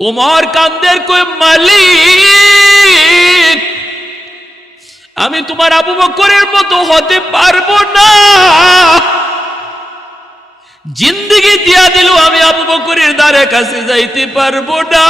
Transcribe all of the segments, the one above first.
উমর কান্দের কই, মালিক, আমি তোমার আবু বকরের মতো হতে পারব না। জিন্দিগি দিয়া দিল আমি আবু বকরের দ্বারে কাছে যাইতে পারব না।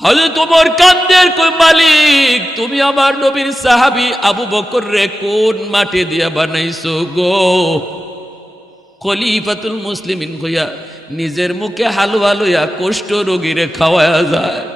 হলে তোমার কান্দের কই, মালিক, তুমি আমার নবীর সাহাবি আবু বকর রে কোন মাটি দিয়া বানাইছো গো? খলিফাতুল মুসলিমিন হইয়া নিজের মুখে হালুয়া লইয়া কোষ্ঠ রোগীরে খাওয়ায়া যায়।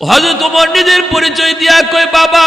হয়তো তোমার নিজের পরিচয় দিয়া কই বাবা,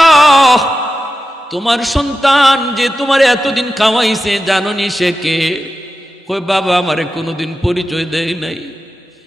তোমার সন্তান যে তোমার এতদিন খাওয়াইছে, জাননি সে কে? কই বাবা, আমারে কোনোদিন পরিচয় দেয় নাই।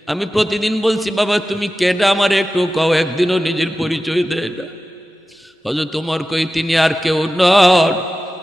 আমি প্রতিদিন বলছি, বাবা, তুমি কেডা আমারে একটু কও, একদিনও নিজের পরিচয় দেয় না। হয়তো তোমার কই তিনি আর কেউ নন।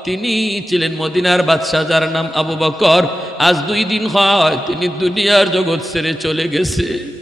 তিনি ছিলেন মদিনার বাদশাহ, যার নাম আবু বকর। আজ দুই দিন হয়, তিনি দুনিয়ার জগৎ ছেড়ে চলে গেছে।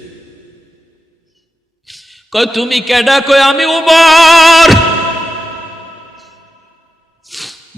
কয়, তুমি কেডা? কয়, আমি উমর।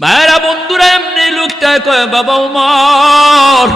ভাইরা বন্ধুরা, এমনি লোকটায় কয়, বাবা উমর,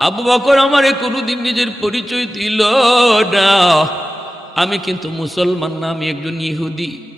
আবু বকর আমারে কোনোদিন নিজের পরিচয় দিল না। আমি কিন্তু মুসলমান না, আমি একজন ইহুদি।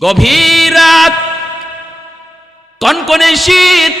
গভীর রাত, কনকনে শীত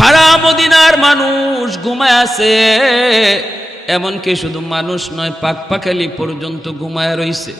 সারা মদিনার মানুষ ঘুমায় আছে। এমনকি শুধু মানুষ নয় পাক পাখালি পর্যন্ত ঘুমায় রইছে।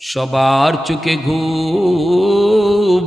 সবার চোখে ঘুম।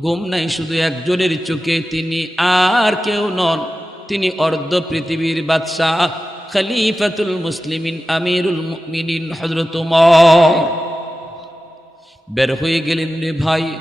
ঘুম নাই, শুধু একজনের চোখে তিনি আর কেউ নন। তিনি অর্ধ পৃথিবীর বাদশাহ, খলিফাতুল মুসলিমিন, আমিরুল মুমিনিন হজরত বের হয়ে গেলেন রে ভাই।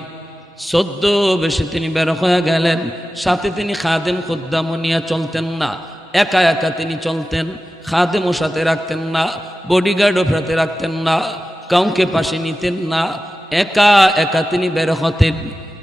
সদ্য বেশে তিনি বের হয়ে গেলেন। সাথে তিনি খাদেম খুদ্দাম নিয়ে চলতেন না। একা একা তিনি চলতেন। খাদেমও সাথে রাখতেন না। বডিগার্ডও সাথে রাখতেন না। কাউকে পাশে নিতেন না। একা একা তিনি বের হতেন।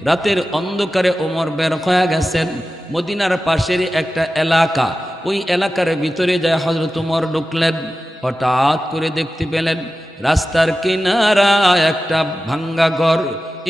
রাতের অন্ধকারে ওমর বের হয়ে গেছেন। মদিনার পাশের একটা এলাকা। ওই এলাকার ভিতরে যায় হজরত উমর ঢুকলেন। হঠাৎ করে দেখতে পেলেন রাস্তার কিনারা একটা ভাঙ্গা ঘর।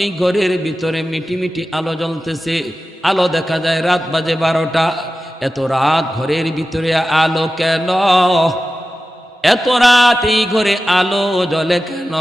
এই ঘরের ভিতরে মিটি মিটি আলো জ্বলতেছে। আলো দেখা যায় রাত বাজে বারোটা। এত রাত ঘরের ভিতরে আলো কেন? এত রাত এই ঘরে আলো জ্বলে কেন?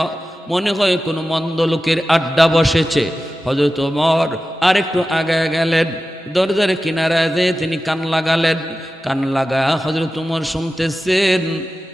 মনে হয় কোনো মন্দ লোকের আড্ডা বসেছে। হজরত মর আর একটু আগে গেলেন। দরজার কিনারায় যে তিনি কান লাগালেন। কান লাগা হজরত উমর শুনতেছেন।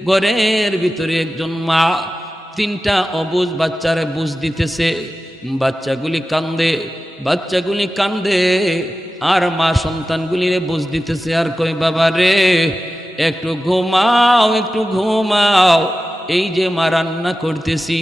ঘরের ভিতরে একজন মা তিনটা অবুজ বাচ্চারে বুঝ দিতেছে। বাচ্চাগুলি কান্দে বাচ্চাগুলি কান্দে, আর মা সন্তানগুলিরে বুঝ দিতেছে, আর কই বাবা রে, একটু ঘুমাও একটু ঘুমাও। এই যে মা রান্না করতেছি,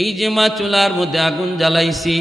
এই যে মা চুলার মধ্যে আগুন জ্বালাইছি,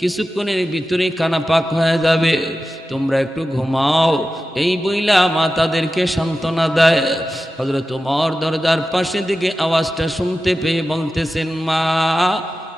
কিছুক্ষণের ভিতরেই কানা পাক হয়ে যাবে, তোমরা একটু ঘুমাও। এই বইলা মা তাদেরকে সান্ত্বনা দেয়। হজরত তোমার দরজার পাশে দিকে আওয়াজটা শুনতে পেয়ে বলতেছেন, মা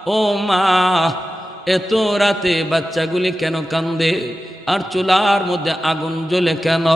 ও মা, এত রাতে বাচ্চাগুলি কেন কান্দে? আর চুলার মধ্যে আগুন জ্বলে কেন?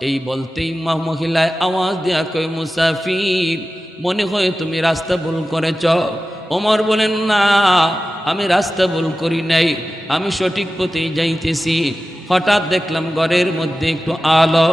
এই বলতেই মা মহিলায় আওয়াজ দেয়া কয়, মুসাফির, মনে হয় তুমি রাস্তা ভুল করেছ। ওমর বলেন, না, আমি রাস্তা ভুল করি নাই। আমি সঠিক পথেই যাইতেছি। হঠাৎ দেখলাম ঘরের মধ্যে একটু আলো।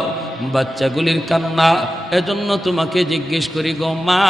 বাচ্চাগুলির কান্না, এজন্য তোমাকে জিজ্ঞেস করি গো মা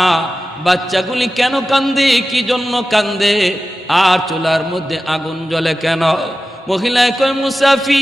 বাচ্চাগুলি কেন কান্দে? কি জন্য কান্দে? আর চুলার মধ্যে আগুন জ্বলে কেন? মহিলায় কয়, মুসাফির,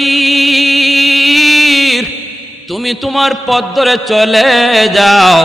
তুমি তোমার পথ ধরে চলে যাও।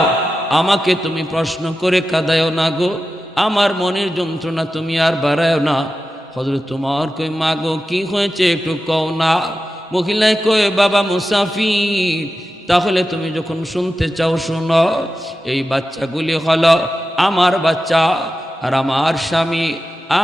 আমাকে তুমি প্রশ্ন করে কাদায়ও না গো। আমার মনের যন্ত্রণা তুমি আর বাড়ায়ও না। হজরত তোমার কই মা গো, কি হয়েছে একটু কও না। মহিলায় কয়ে, বাবা মুসাফির তাহলে তুমি যখন শুনতে চাও, শোনো, এই বাচ্চাগুলি হলো আমার বাচ্চা আর আমার স্বামী।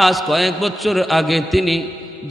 আজ কয়েক বছর আগে তিনি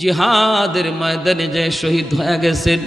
জিহাদের ময়দানে যে শহীদ হয়ে গেছেন,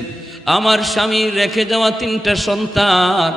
আমার স্বামী রেখে যাওয়া তিনটা সন্তান,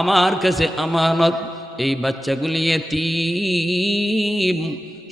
আমার কাছে আমানত। এই বাচ্চাগুলি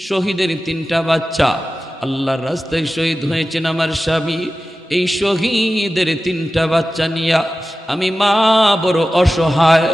শহীদের তিনটা বাচ্চা। আল্লাহর রাস্তায় শহীদ হয়েছেন আমার স্বামী। এই শহীদের তিনটা বাচ্চা নিয়া আমি মা বড় অসহায়।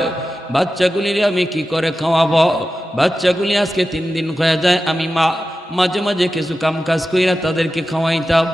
বাচ্চাগুলির আমি কি করে খাওয়াবো? বাচ্চাগুলি আজকে তিন দিন হয়ে যায়, আমি মা। মাঝে মাঝে কিছু কাম কাজ কইরা তাদেরকে খাওয়াইতাম।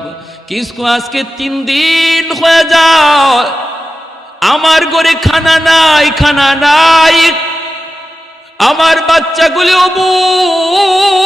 কিছু আজকে তিন দিন হয়ে যায়। আমার ঘরে খানা নাই খানা নাই। আমার বাচ্চাগুলি অবুঝ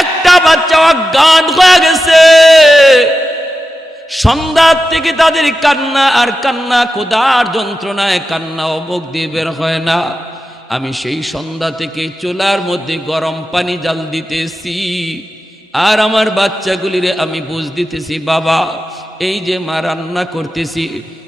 একটা বাচ্চা অজ্ঞান হয়ে গেছে। সন্ধ্যার থেকে তাদের কান্না, আর কান্না কোদার যন্ত্রণায় কান্না অমুক দিয়ে বের হয় না। আমি সেই সন্ধ্যা থেকে চুলার মধ্যে গরম পানি জাল দিতেছি। আর আমার বাচ্চাগুলিরে আমি বুঝ দিতেছি, বাবা, এই যে মা রান্না করতেছি,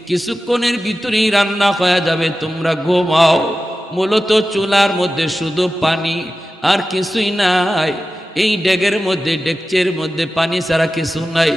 কিছুক্ষণের ভিতরেই রান্না হয়ে যাবে, তোমরা ঘুমাও। মূলত চুলার মধ্যে শুধু পানি আর কিছুই নাই। এই ডেগের মধ্যে, ডেকচের মধ্যে পানি ছাড়া কিছু নাই।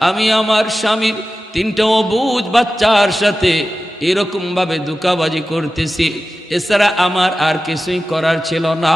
আমি আমার স্বামীর তিনটা অবুজ বাচ্চার সাথে এরকম ভাবে দুকাবাজি করতেছি। এছাড়া আমার আর কিছুই করার ছিল না।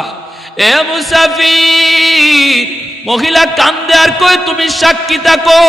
এ মুসাফির, মহিলা কান্দে আর কই তুমি সাক্ষী থাকো,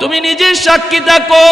তুমি নিজে সাক্ষী থাকো।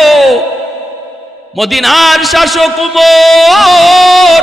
মদিনার শাসক উমর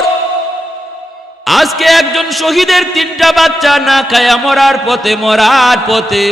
আজকে একজন শহীদের তিনটা বাচ্চা না খায়া, মরার পথে মরার পথে।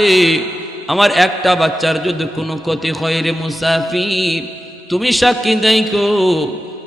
আমার একটা বাচ্চার যদি কোনো ক্ষতি হয় রে মুসাফির, তুমি সাক্ষী দেখো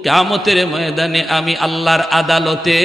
কামতের ময়দানে আমি আল্লাহর আদালতে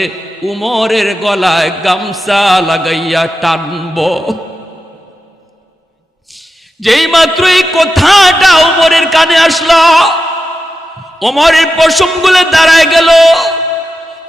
উমরের গলায় গামছা লাগাইয়া টানব। যেই মাত্র এই কথাটা উমরের কানে আসলো ওমরের পশমগুলো দাঁড়ায় গেল।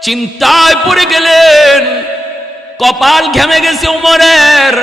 চিন্তায় পড়ে গেলেন, কপাল ঘেমে গেছে উমরের,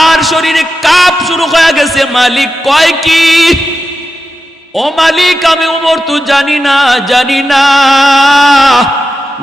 আর শরীরে কাপ শুরু হয়ে গেছে, মালিক কয় কি? ও মালিক, আমি উমর তো জানি না জানি না,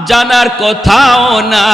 জানার কথাও না।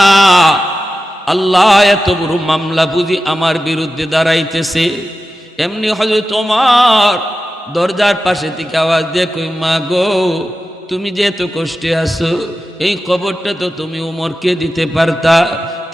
আল্লাহ এত বড় মামলা বুঝি আমার বিরুদ্ধে দাঁড়াইতেছে। এমনি হয়তো তোমার দরজার পাশে থেকে আওয়াজ কই মা গো তুমি যে এত কষ্টে আছো, এই খবরটা তো তুমি উমরকে দিতে পারতা।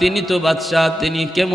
তিনি তো বাদশাহ, তিনি কেমন